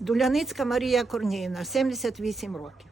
Дуляницька Марія Корніївна, 78 років.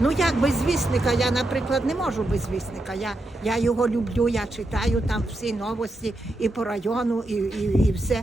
Ну як без вісника, я, наприклад, не можу без вісника. Я, я його люблю, я читаю там всі новості і по району, і, і, і все.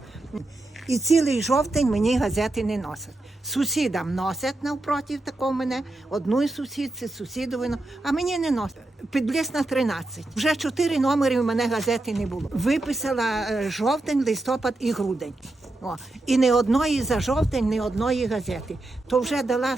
І цілий жовтень мені газети не носять. Сусідам носять навпроти такого мене, одної сусідці, сусідовину, а мені не носять. Підлісна 13. Вже чотири номери в мене газети не було. Виписала е, жовтень, листопад і грудень. О, і ні одної за жовтень, ні одної газети. То вже дала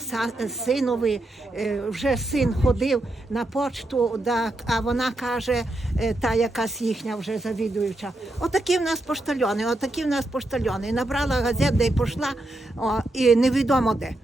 синові, е, вже син ходив на почту, а вона каже, е, та якась їхня вже завідуюча. Отакі в нас поштальони, отакі в нас поштальони. Набрала газет, де й пішла, о, і невідомо де.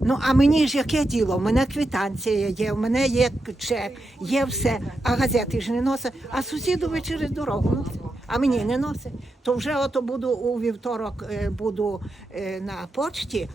Ну, а мені ж яке діло? У мене квитанція є, у мене є чек, є все, а газети ж не носять, а сусідові через дорогу носять, а мені не носять. То вже ото буду у вівторок е, буду е, на почті,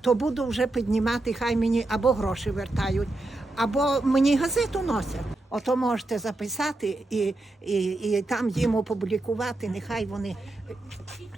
то буду вже піднімати, хай мені або гроші вертають, або мені газету носять. Ото можете записати і, і, і там їм опублікувати, нехай вони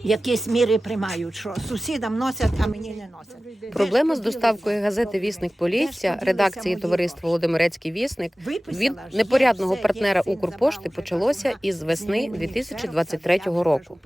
якісь міри приймають, що сусідам носять, а мені не носять. Проблема з доставкою газети Вісник Полісся редакції товариства Володимирецький вісник від непорядного партнера Укрпошти почалося із весни 2023 року.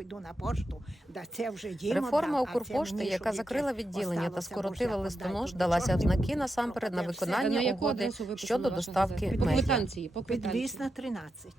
Реформа Укрпошти, яка закрила відділення та скоротила листонож, далася в знаки насамперед на На виконання угоди щодо доставки медіа. Квитанції, по квитанції. Підвісна 13.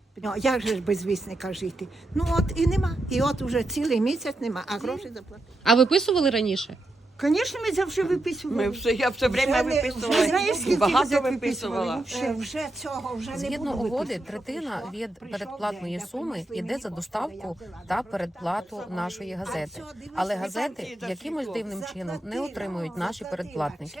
Ну, як же ж без вісника жити? Ну от і нема. І от уже цілий місяць нема, а гроші заплатили. А виписували раніше? Звісно, ми завжди виписували. Ми все, я все время Вже не- виписувала. Ви знаєш, скільки Багато газет виписувала. виписували? Е, Вже цього вже не Згідно буду угоди, виписувати. третина від прийшов передплатної день, суми принесли йде за доставку я взяла. та передплату нашої газети. Але газети якимось дивним чином не отримують наші передплатники.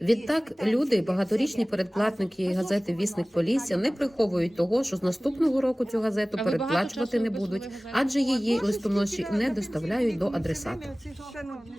Відтак люди, багаторічні передплатники газети Вісник Полісся не приховують того, що з наступного року цю газету багато передплачувати часу не будуть, адже її листоноші не доставляють до адресата.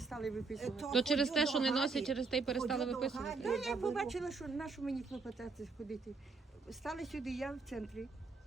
стали виписувати. То через те, що не носять, через те й перестали виписувати? Галі, Та я побачила, що на що мені клопотати ходити. Стали сюди, я в центрі.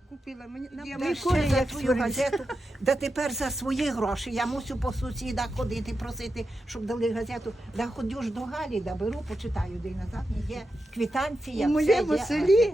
Купила мені я коні, за твою газету, да тепер за свої гроші. Я мусю по сусідах ходити, просити, щоб дали газету. Да ходю ж до Галі, да беру, почитаю де назад. Є квитанція. У моєму є, селі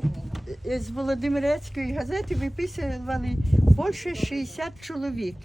з Володимирецької газети виписували більше 60 чоловік.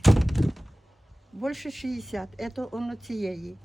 Більше 60. Це воно цієї.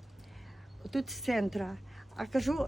Тут з центра. А кажу,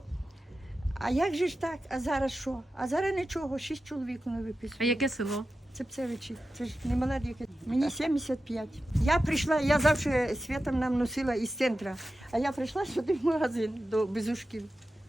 а як же ж так? А зараз що? А зараз нічого, 6 чоловік воно виписує. А яке село? Цепцевичі, це ж не мала діка. Мені 75. Я прийшла, я завжди світом нам носила із центра, а я прийшла сюди в магазин до Безушків,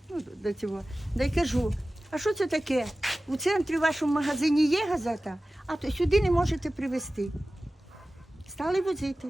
ну, до цього. Да й кажу, а що це таке? У центрі в вашому магазині є газета, а то сюди не можете привезти. Стали возити.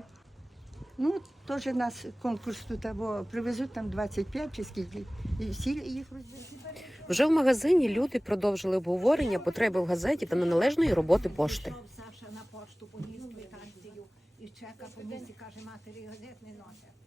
Ну, теж нас конкурс тут, або привезуть там 25 чи скільки, і всі їх розвезуть. Вже в магазині люди продовжили обговорення потреби в газеті та неналежної роботи пошти. Саша на пошту, поніс квитанцію і чека поніс і каже, матері газет не носять.